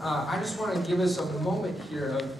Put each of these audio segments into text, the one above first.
uh, I just want to give us a moment here of,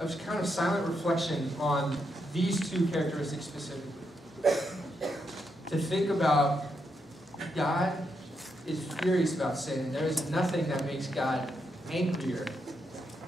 of kind of silent reflection on these two characteristics specifically. To think about God is furious about sin, there is nothing that makes God angrier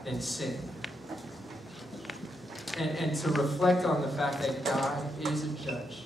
than sin. And, and to reflect on the fact that God is a judge,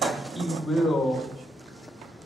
that He will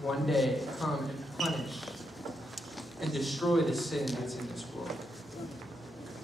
one day come and punish and destroy the sin that's in this world.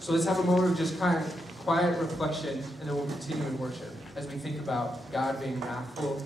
So let's have a moment of just kind of quiet reflection, and then we'll continue in worship as we think about God being wrathful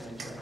and a judge.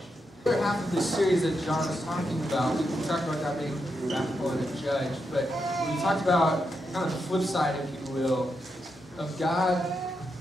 The other half of this series that Jon was talking about, we talked about God being wrathful and a judge, but we talked about kind of the flip side, if you will, of God.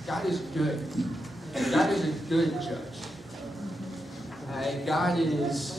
God is good. God is a good judge. Uh, God is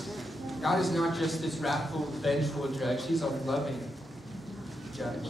God is not just this wrathful, vengeful judge. He's a loving judge.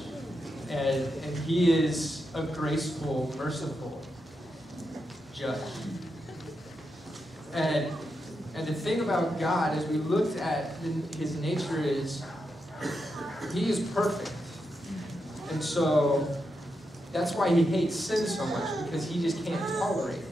And, and he is a graceful, merciful judge. And, and the thing about God, as we looked at his nature, is he is perfect. And so that's why he hates sin so much, because he just can't tolerate it.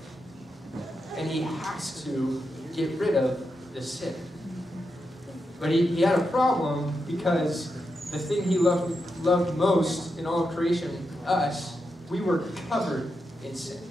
And he has to get rid of the sin. But he, he had a problem because the thing he loved, loved most in all of creation, us, we were covered in sin.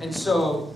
And so,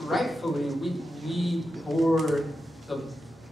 rightfully, we, we bore the,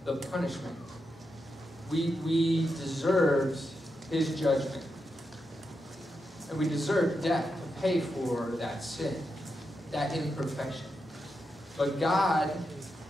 the punishment. We, we deserved his judgment. And we deserved death to pay for that sin, that imperfection. But God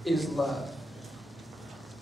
is love.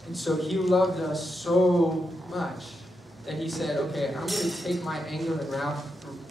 And so he loved us so much that he said, okay, I'm going to take my anger and wrath,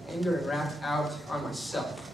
anger and wrath out on myself.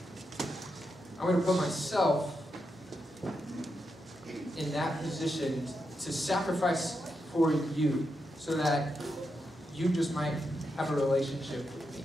I'm going to put myself in that position to sacrifice for you so that you just might have a relationship with me.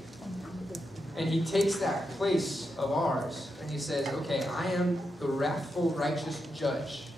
And he takes that place of ours and he says, okay, I am the wrathful, righteous judge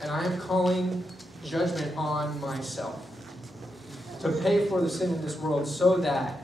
and I am calling judgment on myself to pay for the sin in this world so that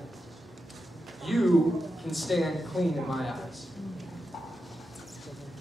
you can stand clean in my eyes.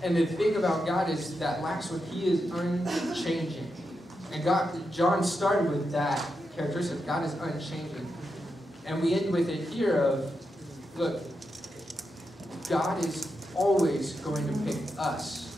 And the thing about God is that lacks when He is unchanging. And God, Jon started with that characteristic. God is unchanging. And we end with it here of, look, God is always going to pick us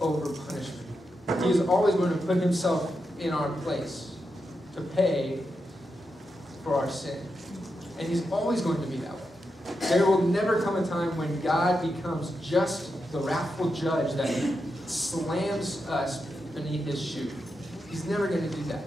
over punishment. He is always going to put himself in our place to pay for our sin. And he's always going to be that way. There will never come a time when God becomes just the wrathful judge that slams us beneath his shoe. He's never going to do that.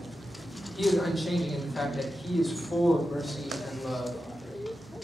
He is unchanging in the fact that he is full of mercy and love.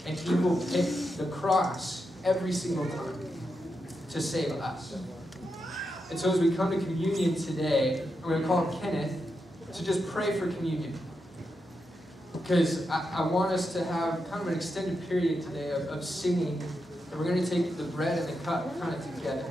And he will pick the cross every single time to save us. And so as we come to communion today, I'm going to call Kenneth to just pray for communion. Because I, I, want us to have kind of an extended period today of, of singing. And we're going to take the bread and the cup kind of together.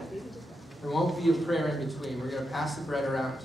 There won't be a prayer in between. We're going to pass the bread around,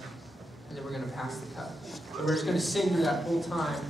and then we're going to pass the cup. And we're just going to sing through that whole time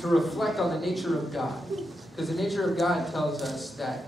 to reflect on the nature of God. Because the nature of God tells us that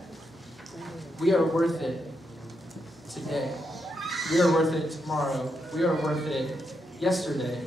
we are worth it today. We are worth it tomorrow. We are worth it yesterday.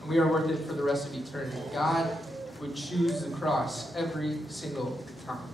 And we are worth it for the rest of eternity. God would choose the cross every single time.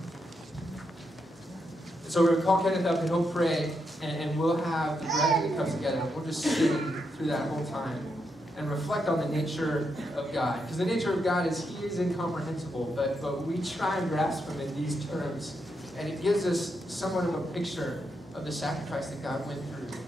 so we're going to call Kenneth up and he'll pray, and, and we'll have the bread and the together. We'll just sing through that whole time and reflect on the nature of God. Because the nature of God is He is incomprehensible, but, but we try and grasp Him in these terms. And it gives us somewhat of a picture of the sacrifice that God went through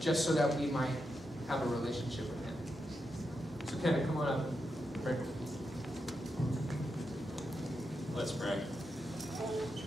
just so that we might have a relationship with Him. So, Kevin, come on up and pray. Let's pray.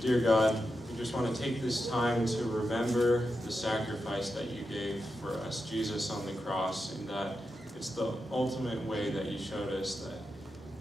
Dear God, we just want to take this time to remember the sacrifice that you gave for us, Jesus on the cross, and that it's the ultimate way that you showed us that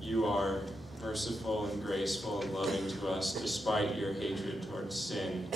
you are merciful and graceful and loving to us despite your hatred towards sin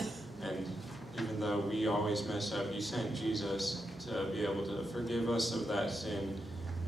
and even though we always mess up, you sent Jesus to be able to forgive us of that sin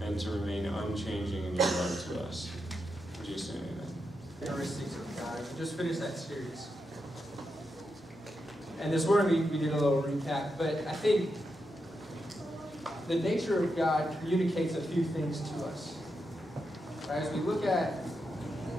and to remain unchanging in your love to us. In Jesus' name, amen. characteristics of God. Just finished that series. And this morning we, we did a little recap, but I think the nature of God communicates a few things to us. Right? As we look at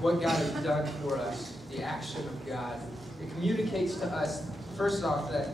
what God has done for us, the action of God, it communicates to us, first off, that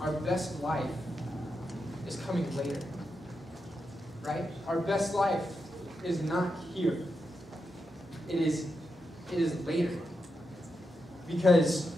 our best life is coming later. Right? Our best life is not here. It is it is later. Because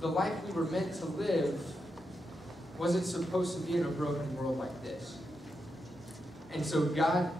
the life we were meant to live wasn't supposed to be in a broken world like this. And so God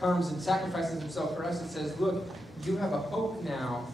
comes and sacrifices himself for us and says, Look, you have a hope now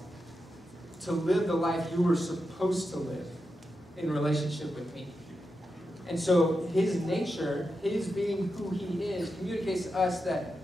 to live the life you were supposed to live in relationship with me. And so his nature, his being who he is, communicates to us that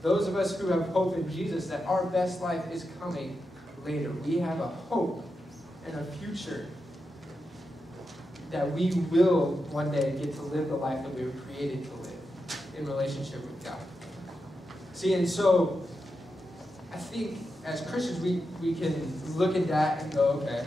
those of us who have hope in Jesus, that our best life is coming later. We have a hope and a future that we will one day get to live the life that we were created to live in relationship with God. See, and so I think as Christians, we, we can look at that and go, okay,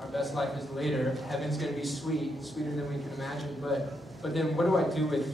our best life is later. Heaven's going to be sweet, sweeter than we can imagine. But, but then what do I do with,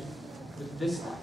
with this life?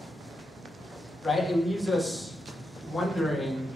Right? It leaves us wondering,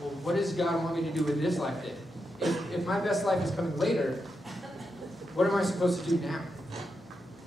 well, what does God want me to do with this life then? If, if my best life is coming later, what am I supposed to do now?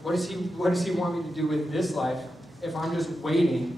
What does he, what does he want me to do with this life if I'm just waiting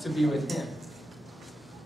to be with him?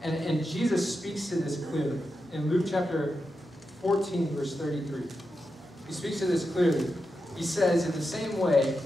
And, and Jesus speaks to this clearly. In Luke chapter 14, verse 33, he speaks to this clearly. He says, in the same way,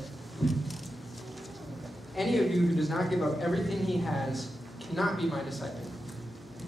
any of you who does not give up everything he has cannot be my disciple.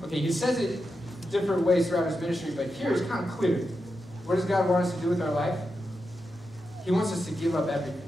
Okay, he says it different ways throughout his ministry, but here it's kind of clear. What does God want us to do with our life? He wants us to give up everything.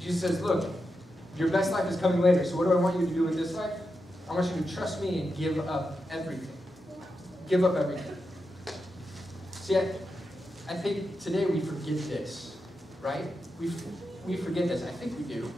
Jesus says, Look, your best life is coming later, so what do I want you to do with this life? I want you to trust me and give up everything. Give up everything. See, I, I think today we forget this, right? We, we forget this. I think we do.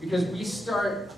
Because we start,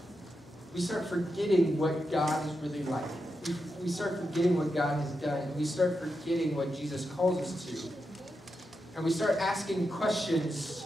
we start forgetting what God is really like. We, we start forgetting what God has done. We start forgetting what Jesus calls us to. And we start asking questions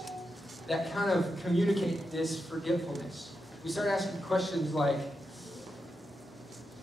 that kind of communicate this forgetfulness. We start asking questions like,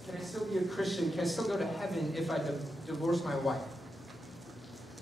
can I still be a Christian? Can I still go to heaven if I di- divorce my wife?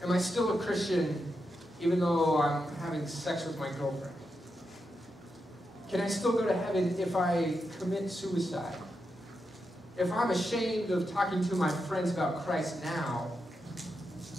Am I still a Christian even though I'm having sex with my girlfriend? Can I still go to heaven if I commit suicide? If I'm ashamed of talking to my friends about Christ now,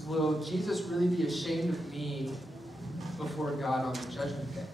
will Jesus really be ashamed of me before God on the judgment day?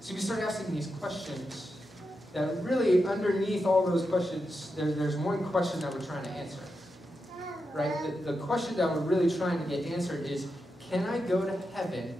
So we start asking these questions that really, underneath all those questions, there, there's one question that we're trying to answer. Right? The, the question that we're really trying to get answered is can I go to heaven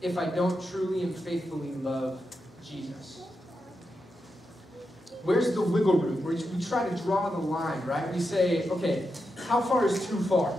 if I don't truly and faithfully love Jesus? Where's the wiggle room? Where we try to draw the line, right? We say, okay, how far is too far?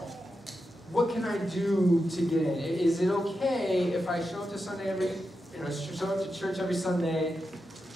What can I do to get in? Is it okay if I show up to Sunday every, you know, show up to church every Sunday,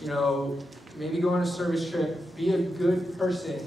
you know, maybe go on a service trip, be a good person,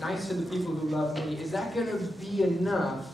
nice to the people who love me? Is that going to be enough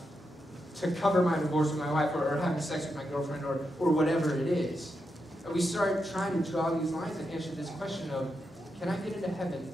to cover my divorce with my wife or, or having sex with my girlfriend or, or whatever it is? And we start trying to draw these lines and answer this question of, can I get into heaven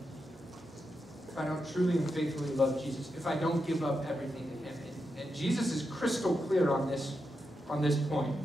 if I don't truly and faithfully love Jesus? If I don't give up everything to Him? And, and Jesus is crystal clear on this, on this point.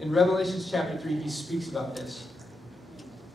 In Revelation chapter 3, he speaks about this.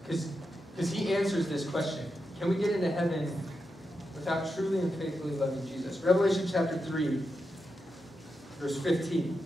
Because he answers this question. Can we get into heaven without truly and faithfully loving Jesus? Revelation chapter 3, verse 15.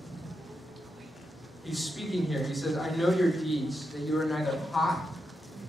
He's speaking here. He says, I know your deeds, that you are neither hot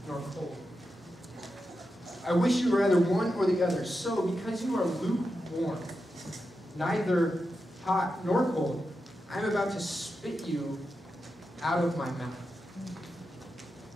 nor cold. I wish you were either one or the other. So, because you are lukewarm, neither hot nor cold, I am about to spit you out of my mouth.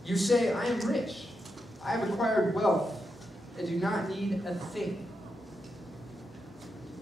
You say, I am rich. I have acquired wealth and do not need a thing.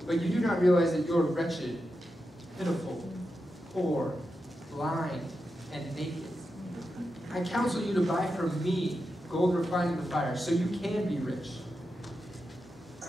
But you do not realize that you're wretched, pitiful, poor, blind, and naked. I counsel you to buy from me gold refined in the fire, so you can be rich,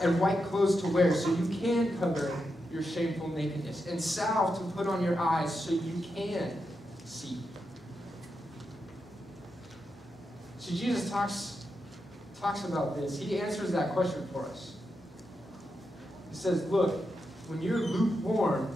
and white clothes to wear, so you can cover your shameful nakedness, and salve to put on your eyes, so you can see. So Jesus talks, talks about this. He answers that question for us. He says, Look, when you're lukewarm,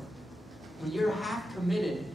when you're half committed,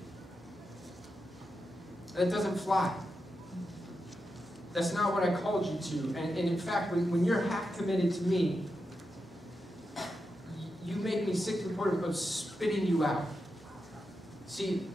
that doesn't fly. That's not what I called you to. And, and in fact, when, when you're half committed to me, you make me sick to the point of spitting you out. See,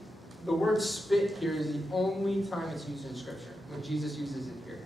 the word spit here is the only time it's used in Scripture, when Jesus uses it here.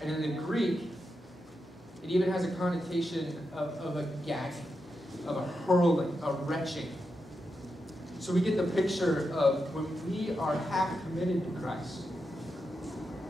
And in the Greek, it even has a connotation of, of a gagging, of a hurling, a retching. So we get the picture of when we are half committed to Christ,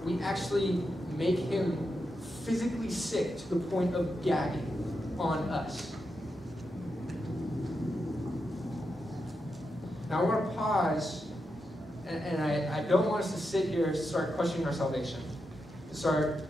we actually make him physically sick to the point of gagging on us. Now I want to pause, and, and I, I don't want us to sit here and start questioning our salvation, start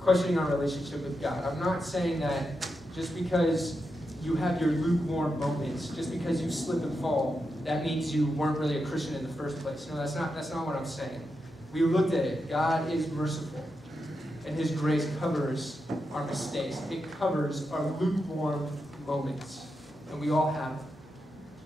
questioning our relationship with God. I'm not saying that just because you have your lukewarm moments, just because you slip and fall, that means you weren't really a Christian in the first place. No, that's not, that's not what I'm saying. We looked at it. God is merciful, and His grace covers our mistakes, it covers our lukewarm moments. And we all have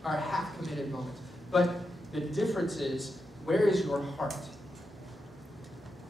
our half committed moments. But the difference is where is your heart?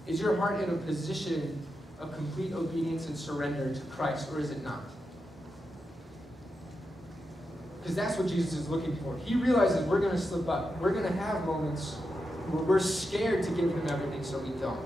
Is your heart in a position of complete obedience and surrender to Christ, or is it not? Because that's what Jesus is looking for. He realizes we're going to slip up. We're going to have moments where we're scared to give Him everything, so we don't.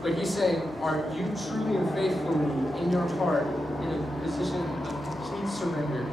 But He's saying, Are you truly and faithfully in your heart in a position of complete surrender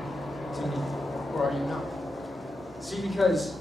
to me, or are you not? See, because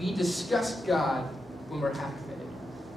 we discuss God when we're half committed.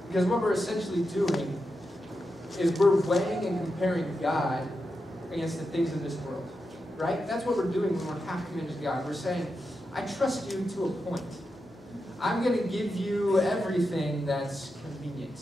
Because what we're essentially doing is we're weighing and comparing God against the things of this world. Right? That's what we're doing when we're half committed to God. We're saying, I trust you to a point. I'm going to give you everything that's convenient.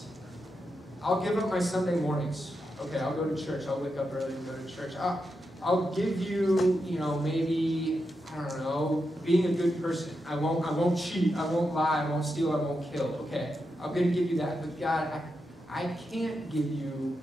I'll give up my Sunday mornings. Okay, I'll go to church. I'll wake up early and go to church. I'll, I'll give you, you know, maybe, I don't know, being a good person. I won't, I won't cheat. I won't lie. I won't steal. I won't kill. Okay, I'm going to give you that. But God, I, I can't give you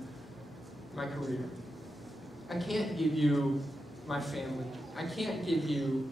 my career. I can't give you my family. I can't give you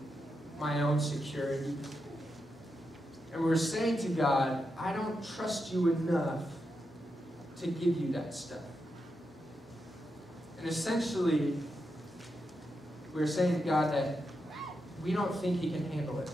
my own security. And we're saying to God, I don't trust you enough to give you that stuff. And essentially, we're saying to God that we don't think He can handle it.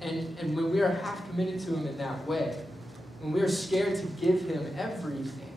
And, and when we are half committed to Him in that way, when we are scared to give Him everything,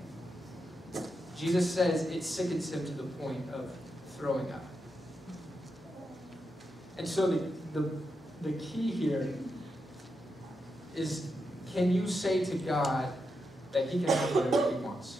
Jesus says it sickens Him to the point of throwing up. And so the, the, the key here is can you say to God that He can have whatever He wants?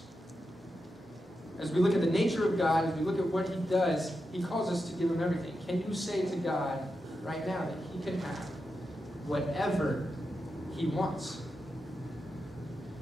As we look at the nature of God, as we look at what He does, He calls us to give Him everything. Can you say to God right now that He can have whatever He wants?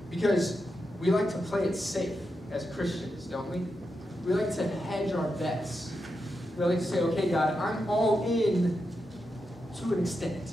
Because we like to play it safe as Christians, don't we? We like to hedge our bets. We like to say, okay, God, I'm all in to an extent.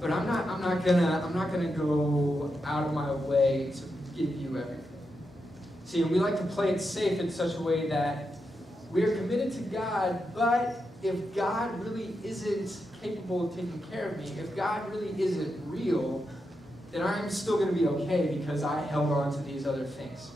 But I'm not, I'm not gonna, I'm not gonna go out of my way to give you everything. See, we like to play it safe in such a way that we are committed to God, but if God really isn't capable of taking care of me, if God really isn't real, then I'm still going to be okay because I held on to these other things.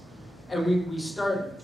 And we, we start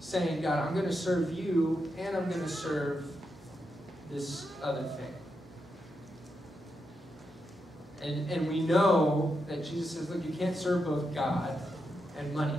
saying, God, I'm going to serve you and I'm going to serve this other thing. And, and we know that Jesus says, look, you can't serve both God and money.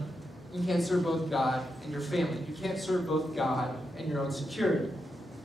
You can't serve both God and your family. You can't serve both God and your own security.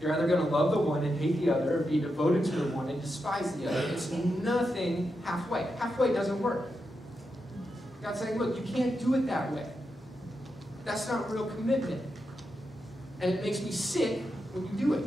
You're either going to love the one and hate the other, or be devoted to the one and despise the other. It's nothing halfway. Halfway doesn't work. God's saying, look, you can't do it that way. That's not real commitment. And it makes me sick when you do it.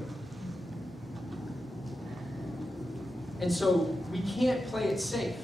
And so we can't play it safe.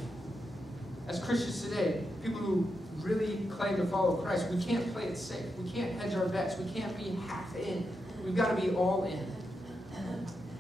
As Christians today, people who really claim to follow Christ, we can't play it safe. We can't hedge our bets. We can't be half in. We've got to be all in.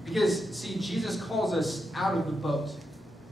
Because, see, Jesus calls us out of the boat.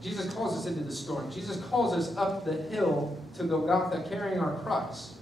Jesus calls us into the storm. Jesus calls us up the hill to Golgotha carrying our cross.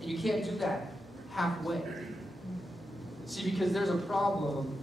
And you can't do that halfway. See, because there's a problem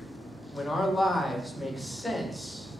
when our lives make sense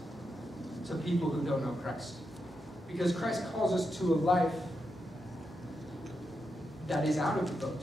to people who don't know Christ. Because Christ calls us to a life that is out of the boat.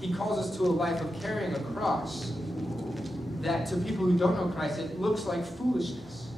He calls us to a life of carrying a cross that to people who don't know Christ, it looks like foolishness.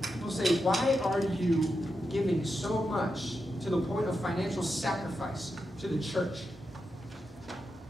People say, Why are you giving so much to the point of financial sacrifice to the church?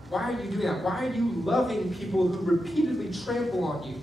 Why are you doing that? Why are you loving people who repeatedly trample on you?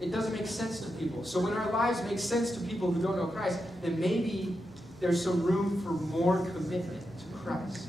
It doesn't make sense to people. So when our lives make sense to people who don't know Christ, then maybe there's some room for more commitment to Christ.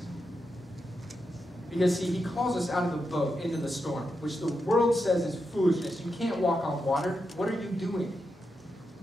Because, see, he calls us out of the boat into the storm, which the world says is foolishness. You can't walk on water. What are you doing?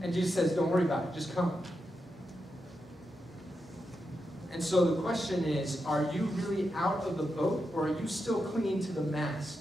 And Jesus says, Don't worry about it, just come. And so the question is are you really out of the boat, or are you still clinging to the mast?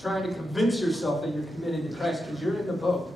Trying to convince yourself that you're committed to Christ because you're in the boat.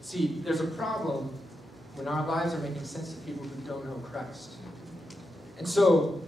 See, there's a problem when our lives are making sense to people who don't know Christ. And so,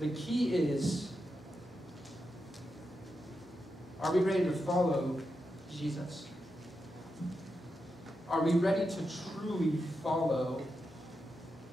the key is are we ready to follow Jesus? Are we ready to truly follow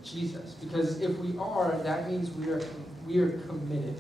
Jesus? Because if we are, that means we are, we are committed,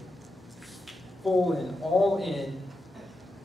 full in, all in.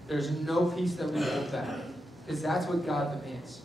There's no piece that we hold back, because that's what God demands.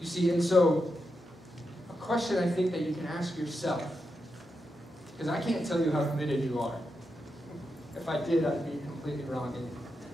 You see, and so a question I think that you can ask yourself, because I can't tell you how committed you are. If I did, I'd be completely wrong and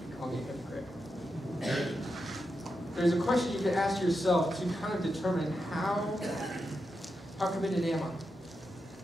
you'd call me a hypocrite. There's a question you can ask yourself to kind of determine how, how committed am I?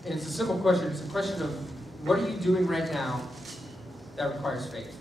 And it's a simple question. It's a question of what are you doing right now that requires faith?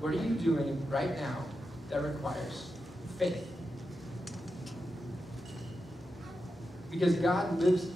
What are you doing right now that requires faith? Because God lives,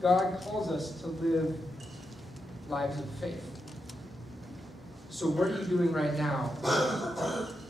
God calls us to live lives of faith. So what are you doing right now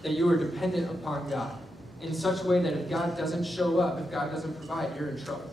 that you are dependent upon God in such a way that if God doesn't show up, if God doesn't provide, you're in trouble?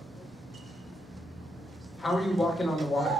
How are you walking on the water?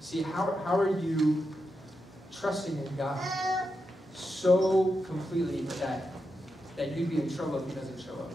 See, how, how are you trusting in God so completely that, that you'd be in trouble if He doesn't show up?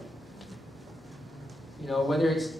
You know, whether it's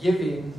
giving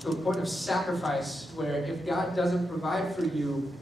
to a point of sacrifice where if God doesn't provide for you,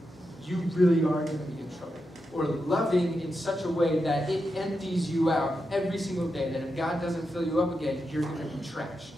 you really are going to be in trouble. Or loving in such a way that it empties you out every single day, that if God doesn't fill you up again, you're going to be trashed.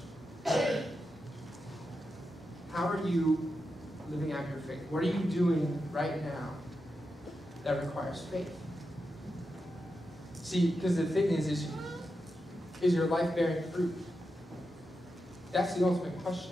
How are you living out your faith? What are you doing right now that requires faith? See, because the thing is, is, is your life bearing fruit? That's the ultimate question.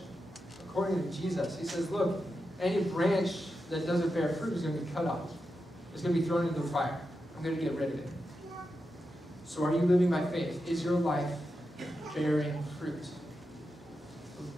According to Jesus, he says, look, any branch that doesn't bear fruit is going to be cut off. It's going to be thrown into the fire. I'm going to get rid of it. So are you living by faith? Is your life bearing fruit?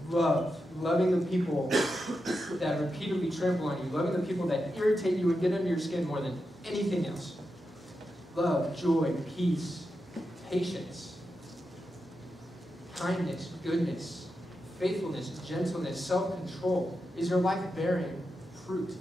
Love, loving the people that repeatedly trample on you, loving the people that irritate you and get under your skin more than anything else. Love, joy, peace, patience, kindness, goodness, faithfulness, gentleness, self control? Is your life bearing fruit?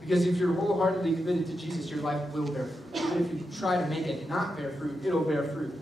Because if you're wholeheartedly committed to Jesus, your life will bear fruit. Even if you try to make it not bear fruit, it'll bear fruit.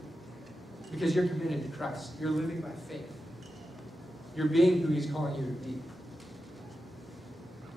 Because you're committed to Christ. You're living by faith. You're being who He's calling you to be.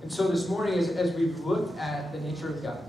And so this morning, as, as we've looked at the nature of God,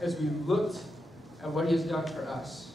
as we've looked at what He has done for us,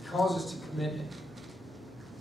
He calls us to commitment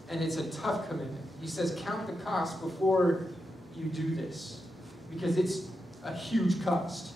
and it's a tough commitment. He says, count the cost before you do this, because it's a huge cost.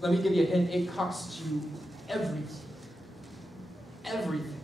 Let me give you a hint it costs you everything. Everything.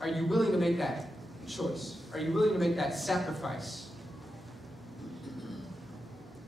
Are you willing to make that choice? Are you willing to make that sacrifice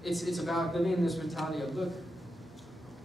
It's, it's about living in this mentality of, look,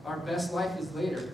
our best life is later.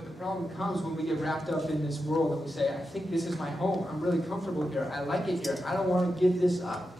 But the problem comes when we get wrapped up in this world and we say, I think this is my home. I'm really comfortable here. I like it here. I don't want to give this up.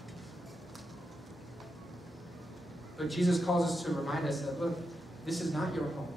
But Jesus calls us to remind us that, look, this is not your home.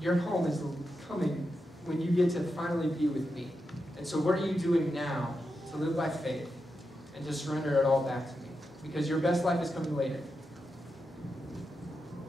Your home is coming when you get to finally be with me. And so, what are you doing now to live by faith and to surrender it all back to me? Because your best life is coming later.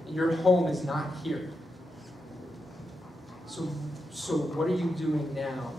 Your home is not here. So, so what are you doing now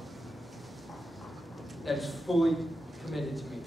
that is fully committed to me?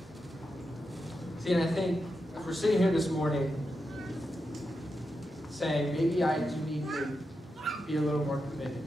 See, and I think if we're sitting here this morning saying, maybe I do need to be a little more committed.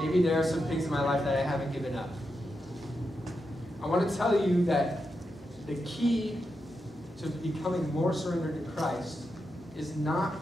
Maybe there are some things in my life that I haven't given up. I want to tell you that the key to becoming more surrendered to Christ is not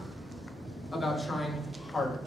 about trying harder.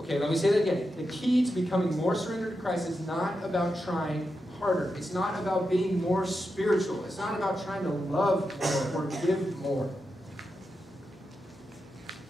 Okay, let me say that again. The key to becoming more surrendered to Christ is not about trying harder. It's not about being more spiritual. It's not about trying to love more or give more.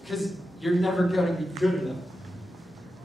Because you're never going to be good enough.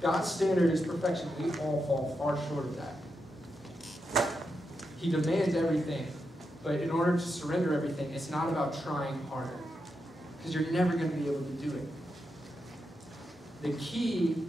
God's standard is perfection. We all fall far short of that. He demands everything. But in order to surrender everything, it's not about trying harder because you're never going to be able to do it. The key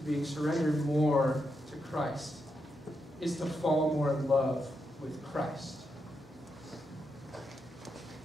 to being surrendered more to Christ is to fall more in love with Christ.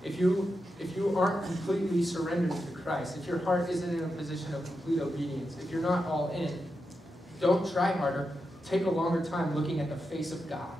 If you, if you aren't completely surrendered to Christ, if your heart isn't in a position of complete obedience, if you're not all in, don't try harder. Take a longer time looking at the face of God.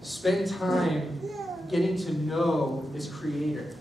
Spend time getting to know this Creator.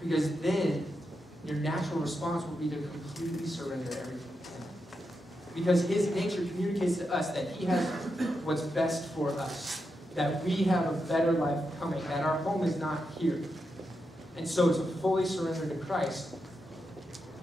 Because then your natural response will be to completely surrender everything. Because His nature communicates to us that He has what's best for us, that we have a better life coming, that our home is not here. And so to fully surrender to Christ,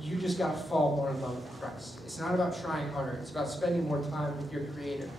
you just got to fall more in love with Christ. It's not about trying harder, it's about spending more time with your Creator.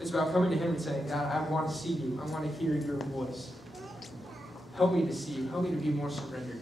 It's about coming to Him and saying, God, I want to see you. I want to hear your voice. Help me to see you. Help me to be more surrendered.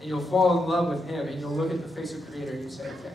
And you'll fall in love with Him, and you'll look at the face of Creator, and you say, okay,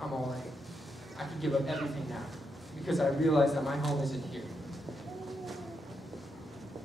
I'm all in. I can give up everything now because I realize that my home isn't here.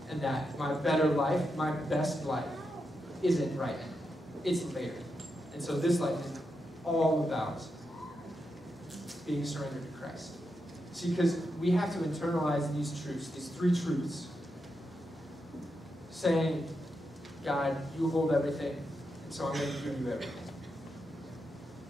And that my better life, my best life, isn't right now. It's later. And so this life is all about being surrendered to Christ. See, because we have to internalize these truths, these three truths, saying, God, you hold everything, and so I'm going to you everything.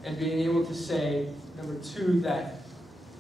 And being able to say, number two, that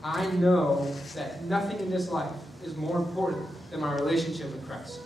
I know that nothing in this life is more important than my relationship with Christ.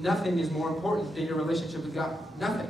Nothing is more important than your relationship with God. Nothing.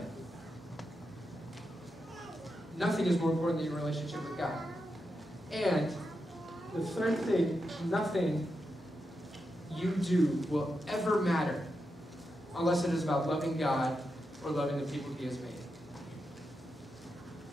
Nothing is more important than your relationship with God. And the third thing, nothing you do will ever matter unless it is about loving God or loving the people He has made.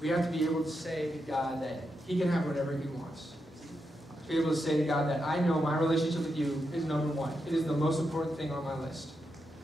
We have to be able to say to God that He can have whatever He wants. To be able to say to God that I know my relationship with you is number one. It is the most important thing on my list,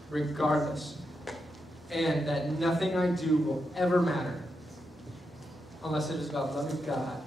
regardless. And that nothing I do will ever matter unless it is about loving God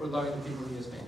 or loving the people He has made.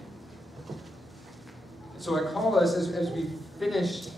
And so I call us as, as we finished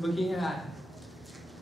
looking at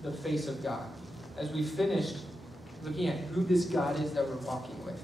the face of God, as we finished looking at who this God is that we're walking with.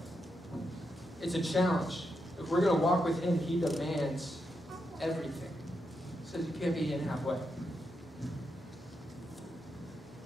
It's a challenge. If we're going to walk with Him, He demands everything. He says you can't be in halfway.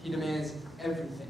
He demands everything.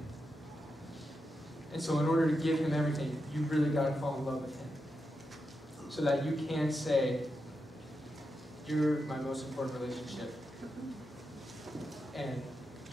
And so, in order to give Him everything, you really got to fall in love with Him. So that you can say, You're my most important relationship. And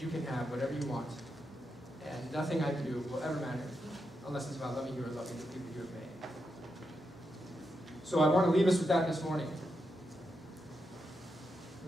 you can have whatever you want. And nothing I can do will ever matter unless it's about loving you or loving the people you have made. So I want to leave us with that this morning.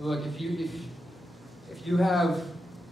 Look, if you if if you have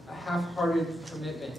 a half-hearted commitment,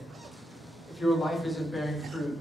if your life isn't bearing fruit,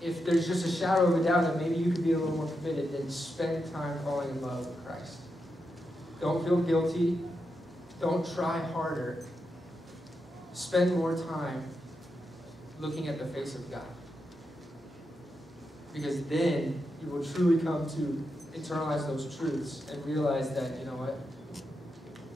if there's just a shadow of a doubt that maybe you could be a little more committed, then spend time falling in love with Christ. Don't feel guilty. Don't try harder. Spend more time looking at the face of God. Because then you will truly come to internalize those truths and realize that, you know what?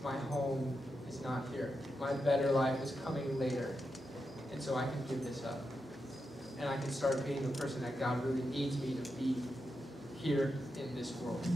My home is not here. My better life is coming later. And so I can give this up. And I can start being the person that God really needs me to be here in this world.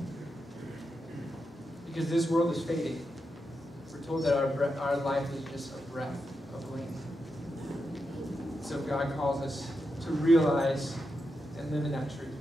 Because this world is fading. We're told that our, breath, our life is just a breath, a blink. So God calls us to realize and live in that truth.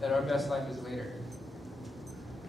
That our best life is later.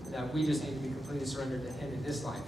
And that we just need to be completely surrendered to Him in this life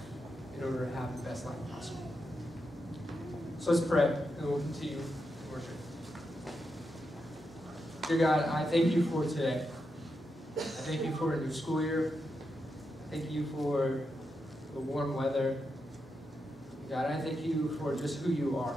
in order to have the best life possible. So let's pray, and we'll continue in worship. Dear God, I thank you for today. I thank you for a new school year. Thank you for the warm weather. God, I thank you for just who you are.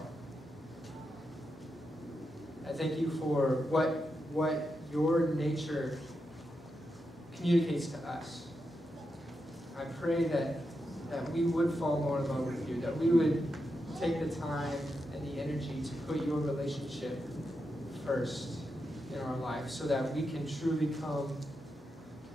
I thank you for what, what your nature communicates to us. I pray that, that we would fall more in love with you, that we would take the time and the energy to put your relationship first in our life so that we can truly come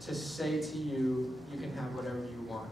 to say to you, you can have whatever you want.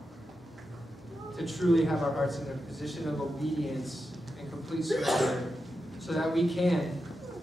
To truly have our hearts in a position of obedience and complete surrender so that we can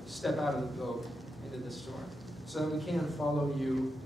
step out of the boat into the storm. So that we can follow you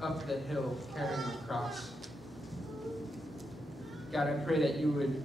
up the hill carrying the cross. God, I pray that you would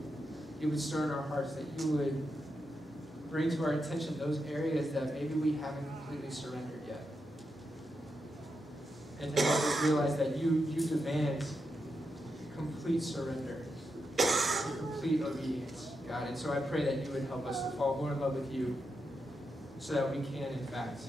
you would stir in our hearts, that you would bring to our attention those areas that maybe we haven't completely surrendered yet. And to help us realize that you, you demand complete surrender, complete obedience, God. And so I pray that you would help us to fall more in love with you so that we can, in fact,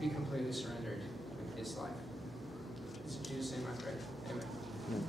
be completely surrendered with this life. It's in Jesus' name I pray. Amen.